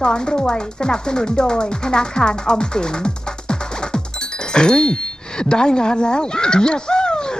ซ้อนรวย สนับสนุนโดยธนาคารออมสิน เฮ้ย ได้งานแล้ว yes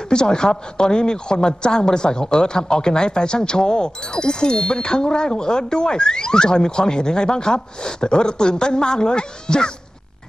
พี่จอยครับ ตอนนี้มีคนมาจ้างบริษัทของเอิร์ธทำ Organize Fashion Show โอ้โหเป็นครั้งแรกของเอิร์ธด้วย พี่จอยมีความเห็นยังไงบ้างครับ แต่เอิร์ธตื่นเต้นมากเลย yes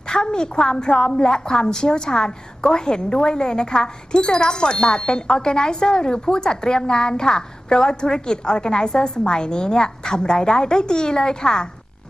ถ้ามีความพร้อมและความเชี่ยวชาญก็เห็นด้วยเลยนะคะ ที่จะรับบทบาทเป็น organizer หรือผู้จัดเตรียมงานค่ะ เพราะว่าธุรกิจ organizer สมัยนี้เนี่ยทำรายได้ได้ดีเลยค่ะ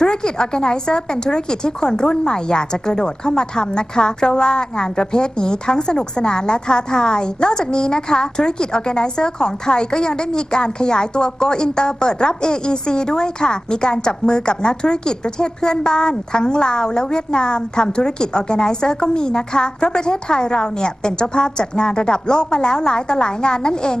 ธุรกิจ organizer เป็นธุรกิจที่คนรุ่นใหม่อยากจะกระโดดเข้ามาทำนะคะ เพราะว่างานประเภทนี้ทั้งสนุกสนานและท้าทาย นอกจากนี้นะคะ ธุรกิจ organizer ของไทยก็ยังได้มีการขยายตัว go inter เปิดรับ AEC ด้วยค่ะ มีการจับมือกับนักธุรกิจประเทศเพื่อนบ้าน ทั้งลาวและเวียดนามทำธุรกิจ organizer ก็มีนะคะ เพราะประเทศไทยเราเนี่ยเป็นเจ้าภาพจัดงานระดับโลกมาแล้วหลายต่อหลายงานนั่นเอง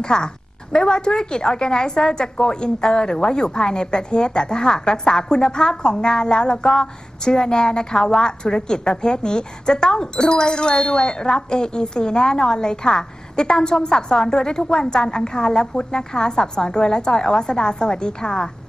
ค่ะ ไม่ว่าธุรกิจ organizer จะ go inter หรือว่าอยู่ภายในประเทศ แต่ถ้าหากรักษาคุณภาพของงานแล้วแล้วก็เชื่อแน่นะคะว่าธุรกิจประเภทนี้ จะต้องรวยรวยรวยรับ AEC แน่นอนเลยค่ะ ติดตามชมสับสอนรวยได้ทุกวันจันทร์อังคารและพุธนะคะ สับสอนรวยและจอยอวสดาสวัสดีค่ะ